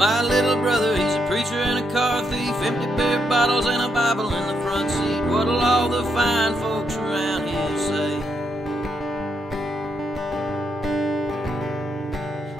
My little brother, he's a preacher and a car thief, empty beer bottles and a Bible in the front seat. What'll all the fine folks around here say?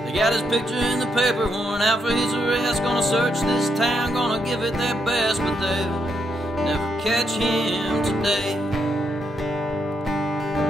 They got his picture in the paper, warrant out for his arrest. Gonna search this town, gonna give it their best, but they'll never catch him today.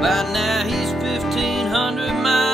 By now he's 1,500 miles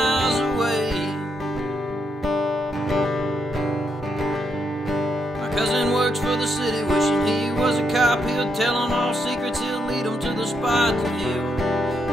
works for the city, wishing he was a cop. He'll tell him all secrets, he'll lead him to the spot, and he'll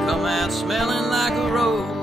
come out smelling like a rose.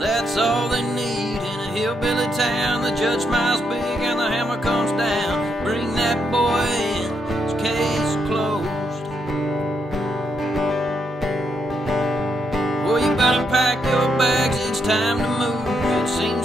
That's all they need in a hillbilly town. The judge smiles big and the hammer comes down. Bring that boy in, his case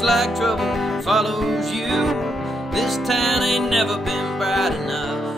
like trouble follows you. This town ain't never been bright enough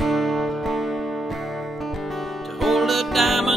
to hold a diamond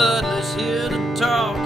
bloodless here to talk.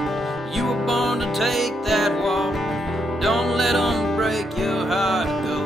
You were born to take that walk. Don't let them break your heart go.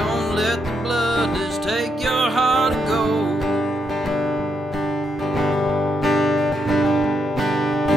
Don't let the bloodless take your heart go.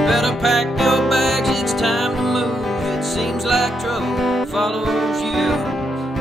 Better pack your bags, it's time to move. It seems like trouble follows you.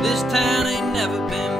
This town ain't never been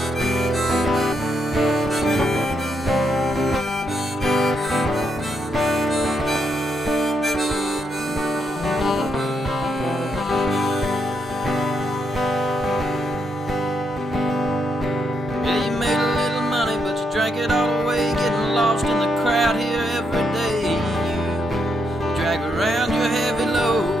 it away, getting lost in the crowd here every day. You drag around your heavy load.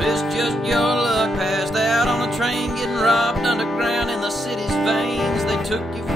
It's just your luck, passed out on a train, getting robbed underground in the city's veins. They took you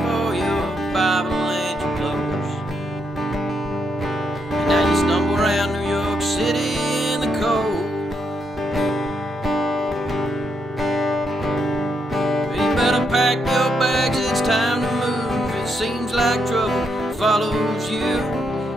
bags, it's time to move. It seems like trouble follows you.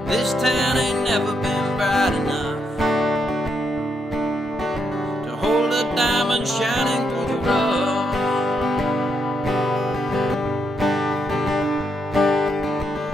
This town ain't never been bright enough to hold a diamond shining through the rough.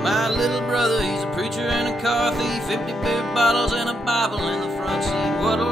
My little brother, he's a preacher and a car thief, empty beer bottles and a Bible in the front seat. What'll